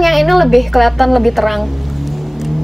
Yang ini lebih kelihatan lebih terang.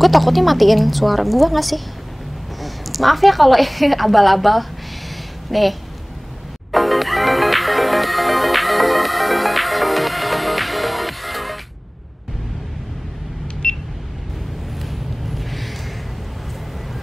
Gue takutnya matiin suara gue nggak sih? Maaf ya kalau abal-abal. Nih.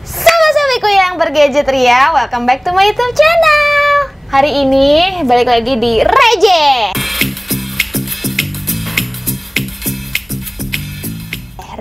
Sahabat-sahabatku yang bergadget ria, welcome back to my YouTube channel. Hari ini balik lagi di Reje.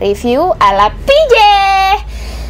Review ala PJ.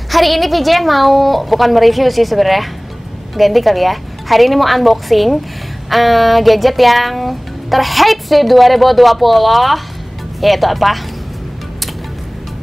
Hari ini PJ mau bukan mereview sih sebenarnya. Ganti kali ya. Hari ini mau unboxing uh, gadget yang terhits di 2020 yaitu apa?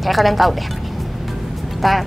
Kayak kalian tahu deh. Ntar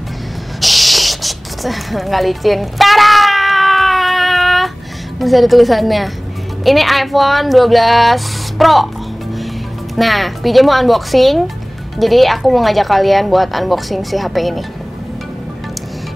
nggak licin. Tada! Masih ada tulisannya. Ini iPhone 12 Pro. Nah, PJ mau unboxing. Jadi aku mau ngajak kalian buat unboxing si HP ini.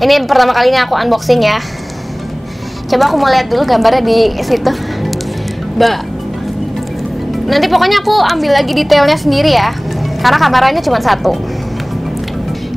Ini pertama kalinya aku unboxing ya. Coba aku mau lihat dulu gambarnya di situ. Mbak. Nanti pokoknya aku ambil lagi detailnya sendiri ya. Karena kameranya cuma satu.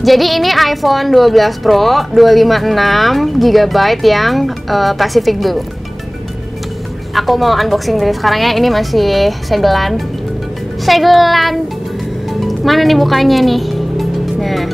Jadi ini iPhone 12 Pro 256 GB yang uh, Pacific Blue. Aku mau unboxing dari sekarang ya. Ini masih segelan. Segelan. Mana nih bukanya nih? Nah,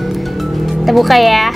kita buka ya.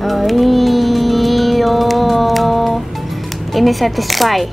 Ayo. Ini satisfy.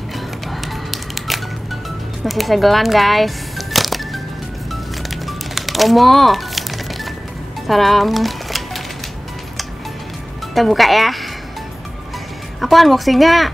Masih segelan guys. Omo. Salam. Kita buka ya. Aku unboxingnya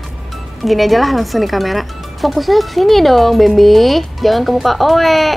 gini aja lah langsung di kamera. Fokusnya ke sini dong, baby. Jangan ke muka Oe.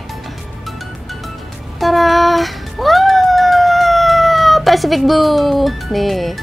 Tara. Wah, Pacific Blue. Nih.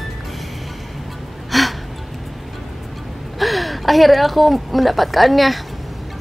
Akhirnya aku mendapatkannya.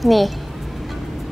Nih.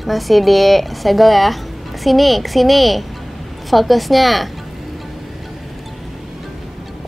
Masih di segel ya. Ke sini, ke sini. Fokusnya.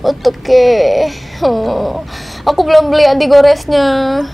Oke. Oh, aku belum beli anti goresnya.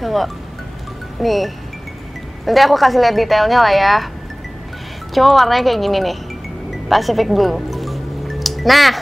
Tunggu. Nih. Nanti aku kasih lihat detailnya lah ya. Cuma warnanya kayak gini nih. Pacific Blue. Nah,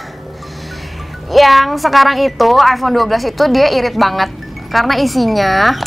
yang sekarang itu iPhone 12 itu dia irit banget karena isinya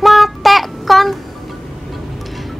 mate kan.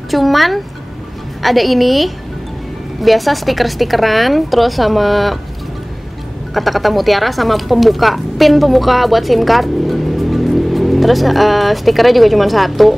Cuman ada ini biasa stiker-stikeran terus sama kata-kata mutiara sama pembuka pin pembuka buat SIM card. Terus uh, stikernya juga cuma satu.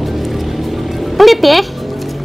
Pelit ya.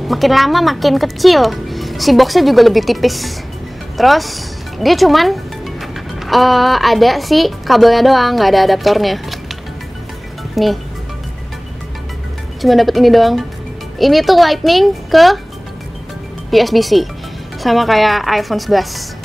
Makin lama makin kecil si boxnya juga lebih tipis. Terus dia cuman uh, ada si kabelnya doang nggak ada adaptornya. Nih. Cuma dapat ini doang. Ini tuh lightning ke USB-C sama kayak iPhone 11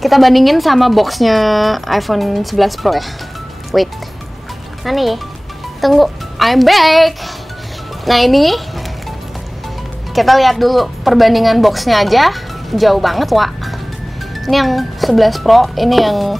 kita bandingin sama boxnya iPhone 11 Pro ya. Wait. Nah nih. Tunggu. I'm back. Nah ini kita lihat dulu perbandingan boxnya aja. Jauh banget wa ini yang 11 Pro ini yang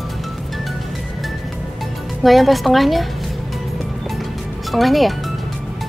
nggak nyampe setengahnya. Setengahnya ya?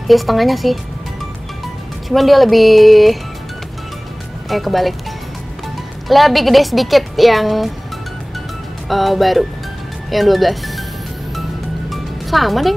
Ya setengahnya sih. Cuman dia lebih eh kebalik. Lebih gede sedikit yang uh, baru yang 12 sama deh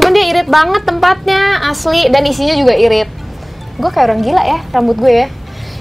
cuman dia irit banget tempatnya asli. Dan isinya juga irit gue kayak orang gila ya rambut gue ya.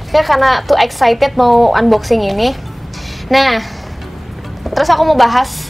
Kayak karena too excited mau unboxing ini. Nah terus aku mau bahas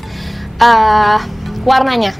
uh, warnanya.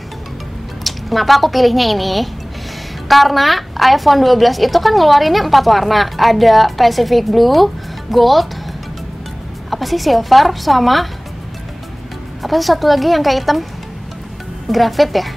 Kenapa aku pilihnya ini? Karena iPhone 12 itu kan ngeluarinnya empat warna. Ada Pacific Blue, Gold, apa sih silver sama apa sih satu lagi yang kayak hitam? Graphite ya?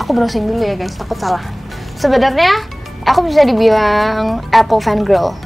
Aku browsing dulu ya guys. Takut salah. Sebenarnya aku bisa dibilang Apple fan girl.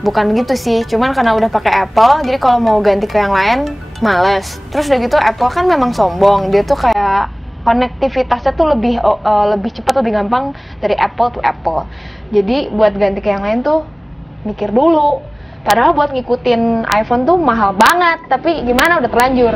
Bukan gitu sih, cuman karena udah pakai Apple, jadi kalau mau ganti ke yang lain males. Terus udah gitu Apple kan memang sombong, dia tuh kayak konektivitasnya tuh lebih uh, lebih cepat lebih gampang dari Apple to Apple. Jadi buat ganti ke yang lain tuh mikir dulu. Padahal buat ngikutin iPhone tuh mahal banget, tapi gimana udah terlanjur.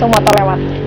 So motor lewat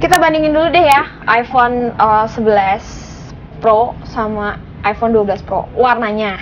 kita bandingin dulu deh ya iPhone uh, 11 Pro sama iPhone 12 Pro warnanya.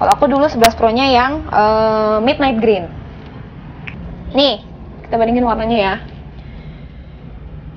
Kalau aku dulu 11 Pro-nya yang uh, midnight green. Nih, kita bandingin warnanya ya.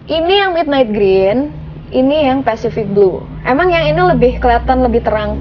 Ini yang midnight green, ini yang Pacific blue. Emang yang ini lebih kelihatan lebih terang.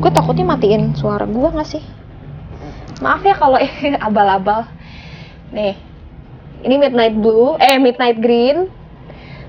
Gue takutnya matiin suara gue nggak sih? Maaf ya kalau abal-abal. Nih, ini midnight blue, eh midnight green.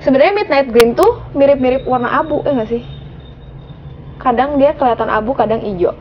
Sebenarnya midnight green tuh mirip-mirip warna abu, ya nggak sih? Kadang dia kelihatan abu, kadang hijau.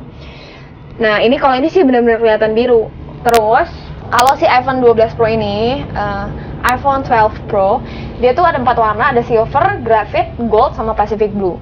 Nah, ini kalau ini sih benar-benar kelihatan biru. Terus, kalau si iPhone 12 Pro ini, uh, iPhone 12 Pro, dia tuh ada empat warna, ada silver, graphite, gold, sama Pacific blue.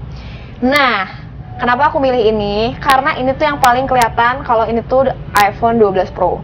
Nah, kenapa aku milih ini? Karena ini tuh yang paling kelihatan kalau ini tuh iPhone 12 Pro.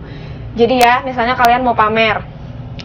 Jadi ya, misalnya kalian mau pamer,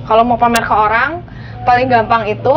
kalau mau pamer ke orang, paling gampang itu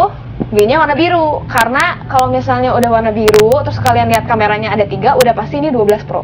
belinya warna biru. Karena kalau misalnya udah warna biru, terus kalian lihat kameranya ada tiga, udah pasti ini 12 Pro.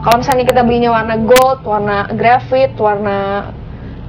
Kalau misalnya kita belinya warna gold, warna graphite, warna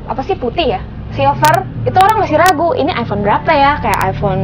apa sih putih ya, silver, itu orang masih ragu. Ini iPhone berapa ya? Kayak iPhone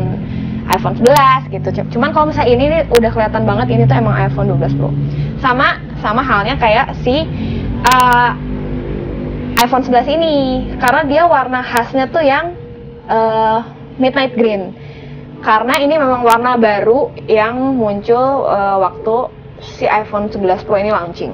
iPhone 11 gitu. Cuman kalau misalnya ini nih udah kelihatan banget ini tuh emang iPhone 12 Pro. Sama sama halnya kayak si uh, iPhone 11 ini karena dia warna khasnya tuh yang uh, midnight green karena ini memang warna baru yang muncul uh, waktu si iPhone 11 Pro ini launching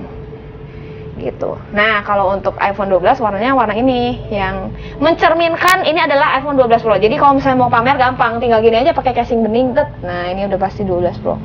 gitu. Nah, kalau untuk iPhone 12 warnanya warna ini yang mencerminkan ini adalah iPhone 12 Pro. Jadi kalau misalnya mau pamer gampang, tinggal gini aja pakai casing bening, tet. Nah, ini udah pasti 12 Pro.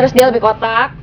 Terus dia lebih kotak.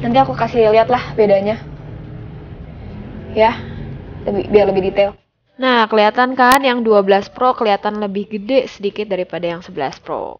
Nanti aku kasih lihat lah bedanya ya lebih biar lebih detail. Nah kelihatan kan yang 12 Pro kelihatan lebih gede sedikit daripada yang 11 Pro.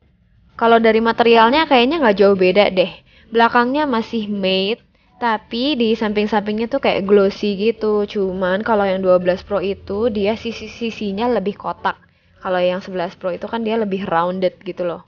Kalau dari materialnya kayaknya nggak jauh beda deh. Belakangnya masih matte tapi di samping-sampingnya tuh kayak glossy gitu. Cuman kalau yang 12 Pro itu dia sisi-sisinya lebih kotak. Kalau yang 11 Pro itu kan dia lebih rounded gitu loh.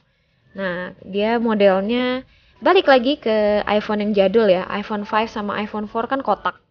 Nah dia modelnya balik lagi ke iPhone yang jadul ya. iPhone 5 sama iPhone 4 kan kotak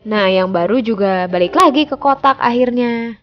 Nah, yang baru juga balik lagi ke kotak akhirnya.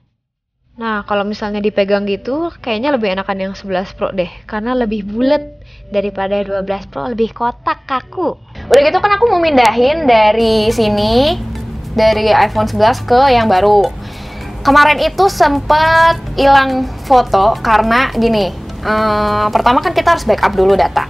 Nah, kalau misalnya dipegang gitu, kayaknya lebih enakan yang 11 Pro deh, karena lebih bulat daripada 12 Pro lebih kotak kaku. Udah gitu kan aku mau mindahin dari sini, dari iPhone 11 ke yang baru. Kemarin itu sempet hilang foto karena gini, uh, pertama kan kita harus backup dulu data.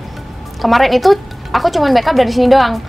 Kemarin itu aku cuma backup dari sini doang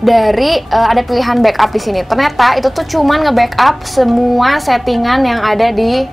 dari uh, ada pilihan backup di sini. Ternyata itu tuh cuman nge-backup semua settingan yang ada di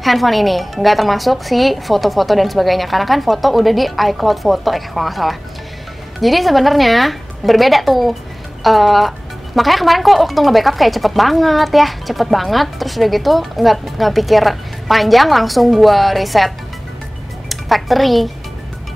handphone ini, nggak termasuk si foto-foto dan sebagainya. Karena kan foto udah di iCloud Foto, eh kalau nggak salah. Jadi sebenarnya berbeda tuh. Uh, makanya kemarin kok waktu nge-backup kayak cepet banget ya, cepet banget. Terus udah gitu nggak nggak pikir panjang, langsung gue reset factory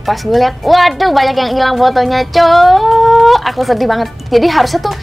pas gue lihat waduh banyak yang hilang fotonya cok aku sedih banget. Jadi harusnya tuh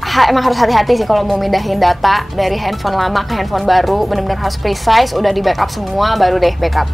ha, emang harus hati-hati sih kalau mau mindahin data dari handphone lama ke handphone baru. Bener-bener harus precise udah di backup semua baru deh backup.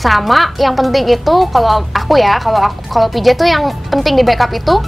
Sama yang penting itu kalau aku ya kalau aku kalau PJ tuh yang penting di backup itu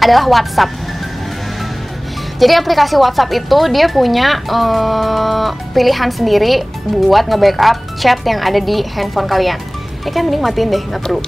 adalah WhatsApp. Jadi aplikasi WhatsApp itu dia punya uh, pilihan sendiri buat nge-backup chat yang ada di handphone kalian. Ya kan mending matiin deh nggak perlu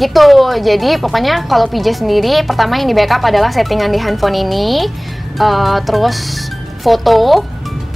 gitu. Jadi pokoknya kalau PJ sendiri pertama yang di backup adalah settingan di handphone ini. Uh, terus foto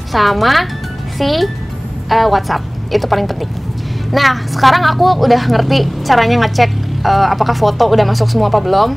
sama si uh, WhatsApp. Itu paling penting. Nah sekarang aku udah ngerti caranya ngecek uh, apakah foto udah masuk semua apa belum.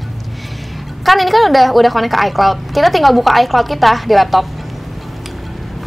Kan ini kan udah udah connect ke iCloud. Kita tinggal buka iCloud kita di laptop.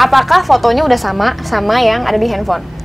Apakah fotonya udah sama sama yang ada di handphone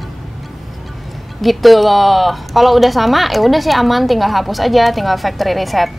gitu loh. Kalau udah sama ya udah sih aman tinggal hapus aja tinggal factory reset.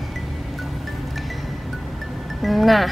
Nah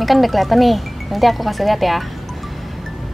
ini kan udah kelihatan nih. Nanti aku kasih lihat ya.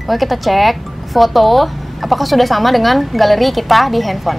Oke kita cek foto apakah sudah sama dengan galeri kita di handphone.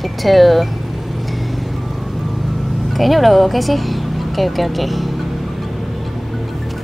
Gitu. Kayaknya udah oke sih. Oke oke oke.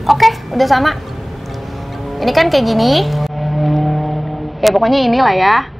Oke udah sama. Ini kan kayak gini. Ya pokoknya inilah ya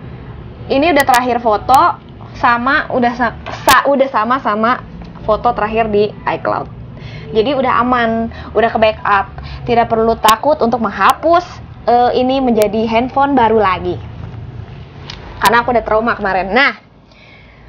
ini udah terakhir foto sama udah sa, sa udah sama sama foto terakhir di iCloud. Jadi udah aman, udah ke backup, tidak perlu takut untuk menghapus uh, ini menjadi handphone baru lagi. karena aku udah trauma kemarin. Nah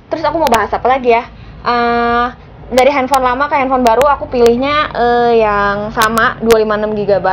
terus aku mau bahas apa lagi ya? Eh, dari handphone lama ke handphone baru aku pilihnya eh, yang sama 256 GB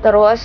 terus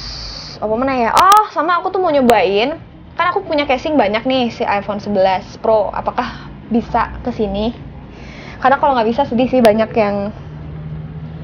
apa mana ya? Oh sama aku tuh mau nyobain kan aku punya casing banyak nih si iPhone 11 Pro. Apakah bisa ke sini? Karena kalau nggak bisa sedih sih banyak yang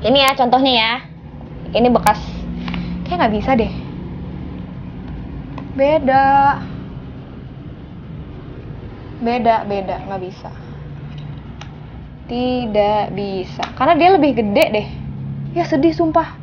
ini ya contohnya ya. Ini bekas. Kayak nggak bisa deh. Beda. Beda beda. Nggak bisa. Tidak bisa. Karena dia lebih gede deh. Ya sedih sumpah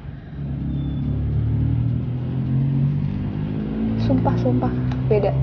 sumpah sumpah beda.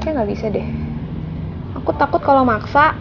Kayak nggak bisa deh. Aku takut kalau maksa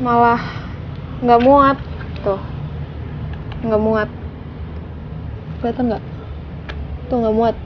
malah nggak muat tuh nggak muat. Kelihatan nggak? Tuh nggak muat.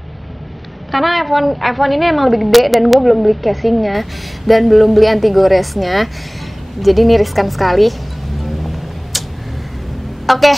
Karena iPhone iPhone ini emang lebih gede dan gue belum beli casingnya dan belum beli anti goresnya. Jadi ini riskan sekali. Oke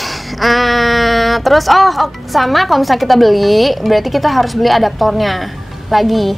terus oh, oh, sama kalau misalnya kita beli berarti kita harus beli adaptornya lagi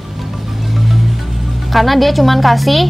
karena dia cuman kasih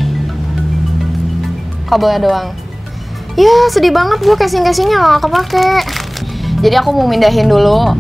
kabelnya doang ya sedih banget gue casing casingnya nggak kepake jadi aku mau mindahin dulu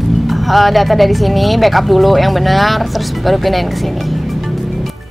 uh, data dari sini backup dulu yang benar terus baru pindahin ke sini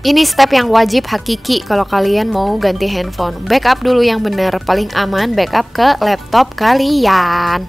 ini step yang wajib hakiki kalau kalian mau ganti handphone. Backup dulu yang benar, paling aman backup ke laptop kalian.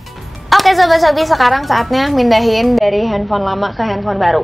Oke sobat-sobi, sekarang saatnya mindahin dari handphone lama ke handphone baru.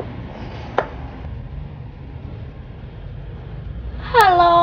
Halo.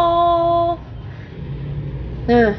Nah.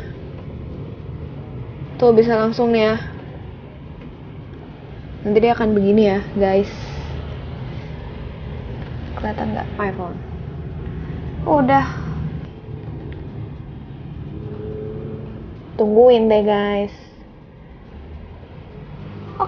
Tuh bisa langsung nih ya. Nanti dia akan begini ya, guys. Kelihatan nggak iPhone? Udah. Tungguin deh, guys.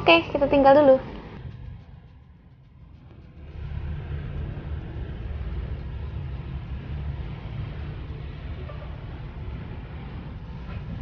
Oke, kita tinggal dulu.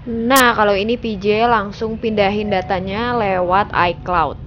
Nah, kalau ini PJ langsung pindahin datanya lewat iCloud.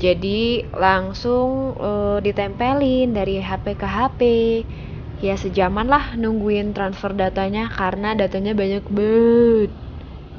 Jadi langsung uh, ditempelin dari HP ke HP. Ya sejaman lah nungguin transfer datanya karena datanya banyak banget.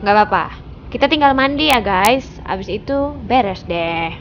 Nggak apa-apa. Kita tinggal mandi ya guys. Abis itu beres deh.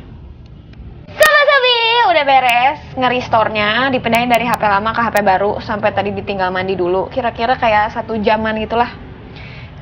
Sabi udah beres nge-restore-nya dipindahin dari HP lama ke HP baru sampai tadi ditinggal mandi dulu. Kira-kira kayak satu jaman gitulah.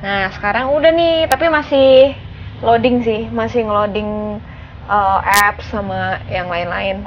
Nah sekarang udah nih, tapi masih loading sih, masih ngeloading uh, apps sama yang lain-lain.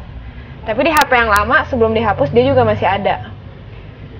Tapi di HP yang lama sebelum dihapus dia juga masih ada,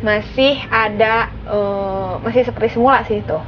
masih ada, uh, masih seperti semula sih itu.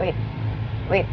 Wait, wait,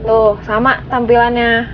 tuh sama tampilannya.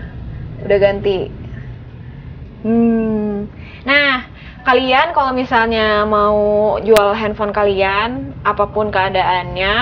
Udah ganti. Hmm, nah kalian kalau misalnya mau jual handphone kalian apa pun keadaannya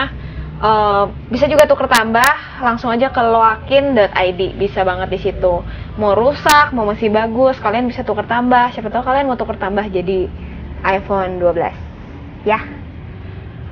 uh, bisa juga tuker tambah. Langsung aja ke loakin.id bisa banget di situ. Mau rusak mau masih bagus kalian bisa tuker tambah. Siapa tahu kalian mau tuker tambah jadi iPhone 12 ya.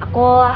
Aku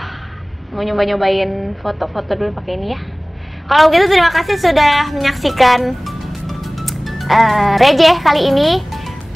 mau nyoba nyobain foto-foto dulu pakai ini ya. Kalau gitu terima kasih sudah menyaksikan uh, Reje kali ini.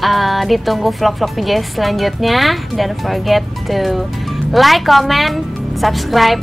Uh, ditunggu vlog-vlog PJ selanjutnya. Dan forget to like, comment, subscribe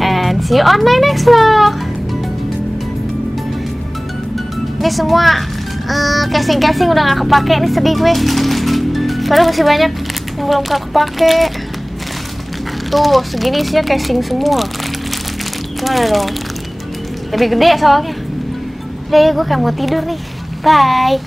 and see you on my next vlog. Ini semua casing-casing uh, udah gak kepake. Ini sedih gue padahal masih banyak yang belum gak kepake tuh segini isinya casing semua. Gimana dong? Lebih gede soalnya. Udah ya gue kayak mau tidur nih. Bye.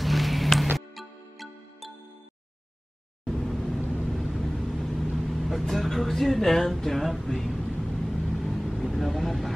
Dan Kenapa-napa